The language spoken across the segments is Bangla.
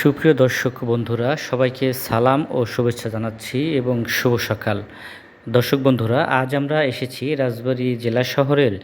সুপ্রিয় দর্শক বন্ধুরা, সবাইকে সালাম ও শুভেচ্ছা জানাচ্ছি এবং শুভ সকাল। দর্শক বন্ধুরা, আজ আমরা এসেছি রাজবাড়ী জেলা শহরের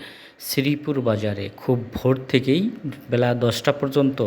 শ্রীপুর বাজারে। খুব ভোর থেকেই বেলা দশটা পর্যন্ত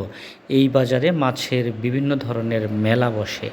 এই বাজারে মাছের বিভিন্ন ধরনের মেলা বসে।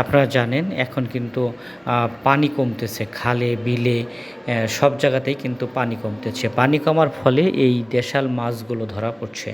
আপনারা জানেন, এখন কিন্তু পানি কমতেছে, খালে, বিলে সব জায়গাতেই কিন্তু পানি কমতেছে। পানি কমার ফলে এই দেশাল মাছগুলো ধরা পড়ছে।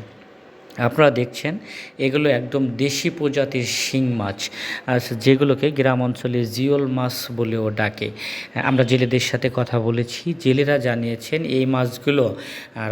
আপনারা দেখছেন, এগুলো একদম দেশি প্রজাতির শিং মাছ যেগুলোকে গ্রাম অঞ্চলে জিওল মাছ বলেও ডাকে। আমরা জেলেদের সাথে কথা বলেছি, জেলেরা জানিয়েছেন এই মাছগুলো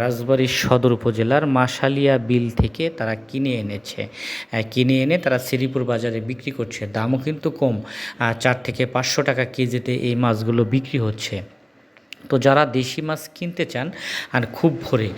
রাজবাড়ির সদর উপজেলার মাসালিয়া বিল থেকে তারা কিনে এনেছে। কিনে এনে তারা শ্রীপুর বাজারে বিক্রি করছে। দামও কিন্তু কম চার থেকে পাঁচশো টাকা কেজিতে এই মাছগুলো বিক্রি হচ্ছে। তো যারা দেশি মাছ কিনতে চান আর খুব ভোরে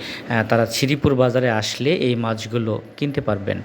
তারা শ্রীপুর বাজারে আসলে এই মাছগুলো কিনতে পারবেন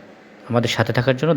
আমাদের সাথে থাকার জন্য।